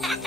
Thank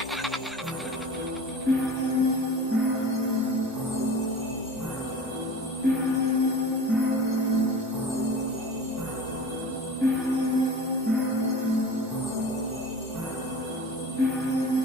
mm -hmm. you.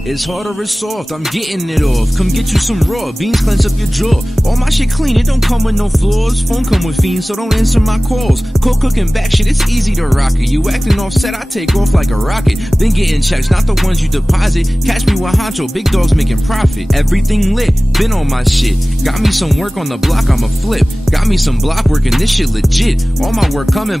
It's hard or it's soft, I'm getting it off. Come get you some raw, beans cleanse up your jaw. All my shit clean, it don't come with no flaws. Phone come with fiends, so don't answer my calls. Cook, cooking back shit, it's easy to rock it. You acting offset, I take off like a rocket. Then getting checks, not the ones you deposit. Catch me with Honcho, big dogs making profit. Everything lit, been on my shit. Got me some work on the block, I'ma flip. Got me some block work and this shit legit. All my work coming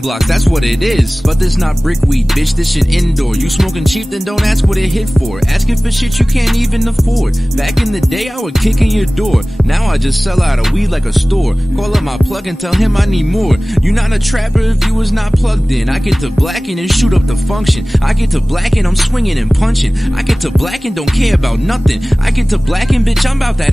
blocks, that's what it is. But this not brick weed, bitch, this shit indoor. You smoking cheap, then don't ask what it hit for. Ask Asking for shit you can't even afford. Back in the day, I would kick in your door. Now I just sell out of weed like a store. Call up my plug and tell him I need more. You not a trapper if you was not plugged in. I get to blacken and shoot up the function. I get to blacken, I'm swinging and punching. I get to blacken, don't care about nothing. I get to blacken, bitch, I'm about that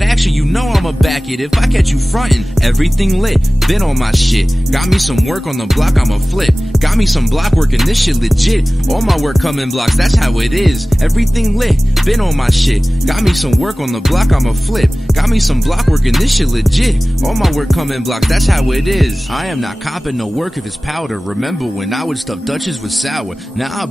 action. You know I'ma back it if I catch you frontin'. Everything lit, been on my shit. Got me some work on the block, I'ma flip. Got me some block work and this shit legit. All my work come in blocks, that's how it is. Everything lit, been on my shit. Got me some work on the block, I'ma flip. Got me some block work and this shit legit. All my work come in blocks, that's how it is. I am not copping no work if it's powder. Remember when I would stuff Dutches with sour. Now I've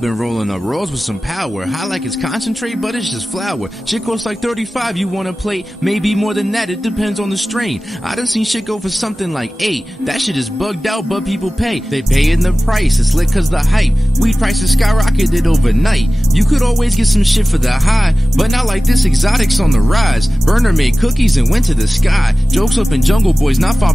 been rolling up rolls with some power. High like it's concentrate, but it's just flour. Shit costs like 35, you want a plate? Maybe more than that, it depends on the strain. I done seen shit go for something like 8. That shit is bugged out, but people pay. They pay in the price, it's lit cause the hype. Weed prices skyrocketed overnight. You could always get some shit for the high, but not like this exotics on the rise. Berner made cookies and went to the sky. Jokes up in Jungle Boys not far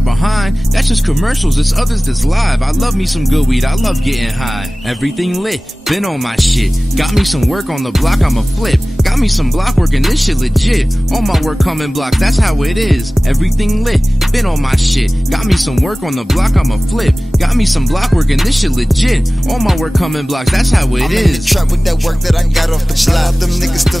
behind. That's just commercials, it's others that's live. I love me some good weed, I love getting high. Everything lit, been on my shit. Got me some work on the block, I'ma flip. Got me some block work and this shit legit. All my work coming block. that's how it is. Everything lit, been on my shit. Got me some work on the block, I'ma flip. Got me some block work and this shit legit. All my work coming blocks, that's how it I'm is. in the trap with that work that I got off the slide. Them niggas still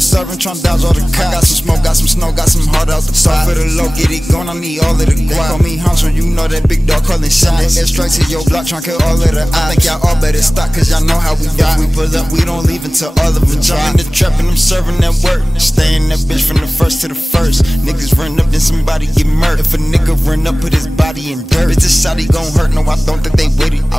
serving, tryna dodge all the cops. Got some smoke, got some snow, got some hard out the pot. for the low, get it going, I need all of the guap. Call me Hunter, you know that big dog calling shots. Airstrikes to your block, tryna kill all of the ops. I think y'all all better stop, cause y'all know how we rock. We pull up, we don't leave until all of them drop. I'm in the trap and I'm serving that work. Stay in that bitch from the first to the first. Niggas run up, then somebody get murdered. If a nigga run up, put his body in dirt. Bitch, this shotty gon' hurt, no, I don't think they with it. I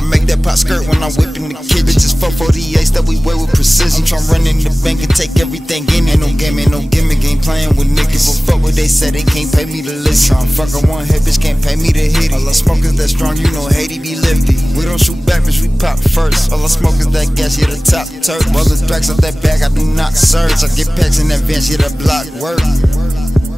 make that pot skirt when I'm whipping the kid. Bitches 448s that we wear with precision. I'm run in the bank and take everything in it. No game, ain't no gimmick, ain't playing with niggas. But fuck what they said, they can't pay me to listen. Tryna fuck on one head, bitch, can't pay me to hit it. All I smoke is that strong, you know Haiti be lifted. We don't shoot back, bitch, we pop first. All I smoke is that gas, yeah, the top turf. Rollers packs up that bag, I do not search. I get packs in advance, yeah, the block work.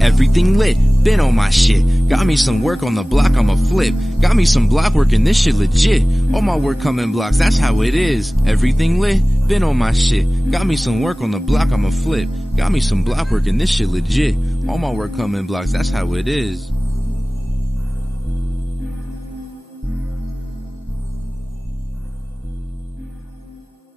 Everything lit, been on my shit. Got me some work on the block, I'ma flip. Got me some block work and this shit legit. All my work coming blocks, that's how it is. Everything lit, been on my shit. Got me some work on the block, I'ma flip. Got me some block work and this shit legit. All my work coming blocks, that's how it is.